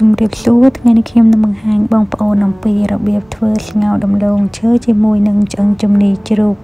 ជំរាបសួរថ្ងៃនេះខ្ញុំនឹងបង្ហាញបងប្អូនអំពីរបៀបធ្វើស្ងោរដំឡូងឈើជាមួយនឹងឆ្អឹងជំនីជ្រូក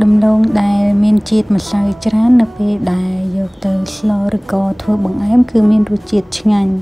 ដំឡូងដែលមានជាតិម្សៅច្រើននៅពេលដែលយកទៅស្លឬក៏ធ្វើបង្អែមគឺមានរសជាតិឆ្ងាញ់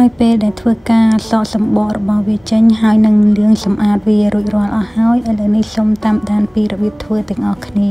ក្រោយពេលដែលធ្វើការសកសម្បករបស់វាចេញហើយនឹងលាងសម្អាតវារួចរាល់អស់ហើយឥឡូវនេះសូមតាមដានពីរបៀបធ្វើទាំងអស់គ្នា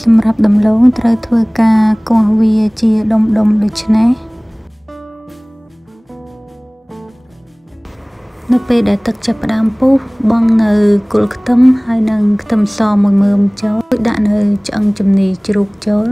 សម្រាប់ដំឡូងត្រូវធ្វើការកោសវាជាដុំដុំដូចនេះនៅពេលដែលទឹកចាប់ផ្ដើមពុះបង់នៅគល់ខ្ទឹមហើយនឹងខ្ទឹមសមួយមើមចូលដាក់នៅឆ្អឹងជំនីជ្រូកចូល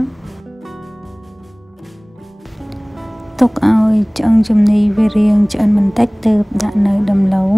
ទុកឲ្យឆ្អឹងជំនីវារៀងឆ្អិនបន្តិចទើបដាក់នៅដំឡូង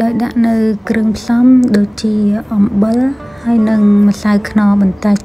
ដោយដាក់នៅគ្រឿងផ្សំដូចជាអំបិលហើយនិងម្សៅខ្នុរបន្តិច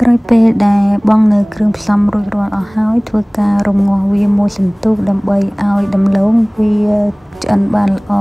ក្រោយពេលដែលបងនៅគ្រឿងផ្សំរួចរាល់អស់ហើយធ្វើការរំងាស់វាមួយសន្ទុះដើម្បីឲ្យដំឡូងវាឆ្អិនបានល្អ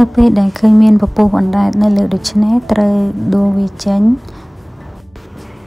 នៅពេលដែលឃើញមានពពុះអណ្ដែតនៅលើដូច្នេះត្រូវដួលវាចេញ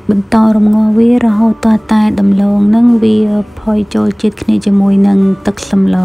បន្តរំងាស់វារហូតទាល់តែដំឡូងនឹងវាផុយចូលជាតិគ្នាជាមួយនឹងទឹកសម្ល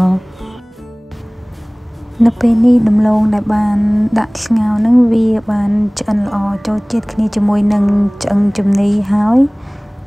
នៅពេលនេះដំឡូងដែលបានដាក់ស្ងោរនឹងវាបានឆ្អិនល្អចូលជាតិគ្នាជាមួយនឹងឆ្អឹងជំនីហើយ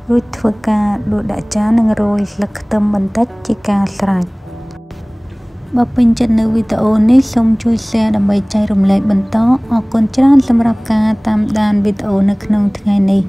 រួចធ្វើការដួសដាក់ចាននិងរោយស្លឹកខ្ទឹមបន្តិចជាការស្រេច បើពេញចិត្តនៅវីដេអូនេះសូមជួយ share ដើម្បីចែករំលែកបន្តអរគុណច្រើនសម្រាប់ការតាមដានវីដេអូនៅក្នុងថ្ងៃនេះ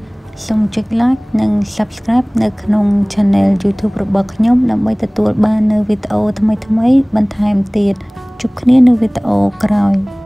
សូមចុច like និង subscribe នៅក្នុង channel YouTube របស់ខ្ញុំដើម្បីទទួលបាននូវវីដេអូថ្មីៗបន្ថែមទៀតជួបគ្នានៅវីដេអូក្រោយ